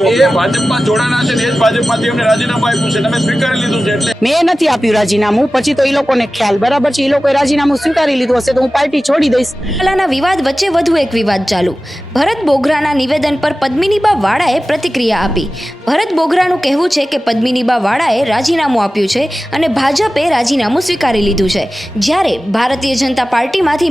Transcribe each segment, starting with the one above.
એ ભાજપમાં જોડાણા છે એ જ ભાજપમાંથી એમને રાજીનામું આપ્યું છે. તમે સ્વીકારી લીધું છે એટલે. મેં નથી આપ્યું રાજીનામું. પછી તો એ લોકોને ખ્યાલ. બરાબર છે? એ લોકોએ રાજીનામું સ્વીકારી લીધું હશે તો હું પાર્ટી છોડી દઈશ. પહેલાના વિવાદ વચ્ચે વધુ એક વિવાદ ચાલુ. ભરત બોગરાના નિવેદન પર પદ્મિનીબા વાળાએ પ્રતિક્રિયા આપી. ભરત બોગરાનું કહેવું છે કે પદ્મિનીબા વાળાએ રાજીનામું આપ્યું છે અને ભાજપે રાજીનામું સ્વીકારી લીધું છે. જ્યારે ભારતીય જનતા પાર્ટીમાંથી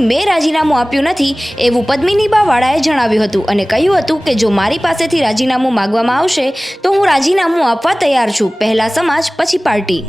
મેં રાજીનામું આપ્યું નથી એવું પદ્મિનીબા વાળાએ જણાવ્યું હતું અને કહ્યું હતું કે જો મારી પાસેથી રાજીનામું માંગવામાં આવશે તો હું રાજીનામું આપવા તૈયાર છું. પહેલા સમાજ પછી પાર્ટી.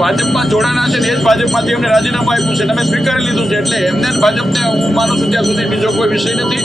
ભાજપમાં જોડાણા છે ને એ જ ભાજપમાંથી એમને રાજીનામું આપ્યું છે. તમે સ્વીકારી લીધું છે એટલે એમને ને ભાજપને હું માનું છું ત્યાં સુધી બીજો કોઈ વિષય નથી.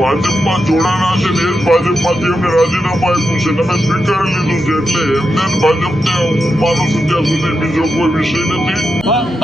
ભાજપમાં જોડાણા છે ને એ જ ભાજપમાંથી એમને રાજીનામું આપ્યું છે. તમે સ્વીકારી લીધું છે એટલે એમને ને ભાજપને હું માનું છું ત્યાં સુધી બીજો કોઈ વિષય નથી.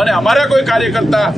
અને અમારા કોઈ કાર્યકર્તા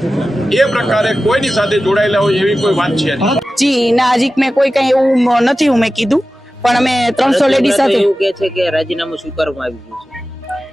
એ પ્રકારે કોઈની સાથે જોડાયેલા હોય એવી કોઈ વાત છે નહીં. જી ના હજી મેં કોઈ કઈ એવું નથી હું મેં કીધું. પણ અમે ત્રણસો લેડી સાથે એવું કે છે કે રાજીનામું સ્વીકારવામાં આવી ગયું છે?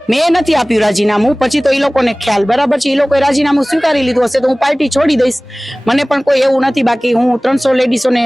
મેં નથી આપ્યું રાજીનામું. પછી તો એ લોકોને ખ્યાલ. બરાબર છે એ લોકોએ રાજીનામું સ્વીકારી લીધું હશે તો હું પાર્ટી છોડી દઈશ. મને પણ કોઈ એવું નથી બાકી. હું ત્રણસો લેડીસોને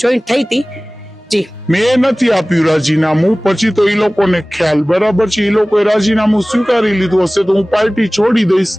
જોઈન્ટ થઈ હતી. જી. મેં નથી આપ્યું રાજીનામું. પછી તો એ લોકોને ખ્યાલ. બરાબર છે એ લોકોએ રાજીનામું સ્વીકારી લીધું હશે તો હું પાર્ટી છોડી દઈશ.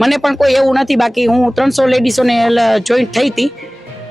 મને પણ કોઈ એવું નથી બાકી. હું ત્રણસો લેડીસોને જોઈન્ટ થઈ હતી.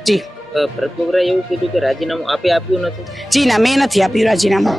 જી. ભરત બોગરાએ એવું કીધું કે રાજીનામું આપે આપ્યું નથી? જી ના મેં નથી આપ્યું રાજીનામું.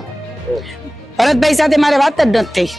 ભરતભાઈ સાથે મારે વાત જ નથી થઈ.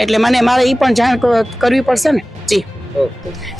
એટલે મને મારે એ પણ જાણ કરવી પડશે ને? જી.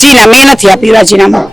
જી ના મેં નથી આપ્યું રાજીનામું.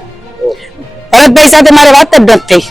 ભરતભાઈ સાથે મારે વાત જ નથી થઈ.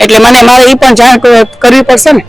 એટલે મને મારે એ પણ જાણ કરવી પડશે ને?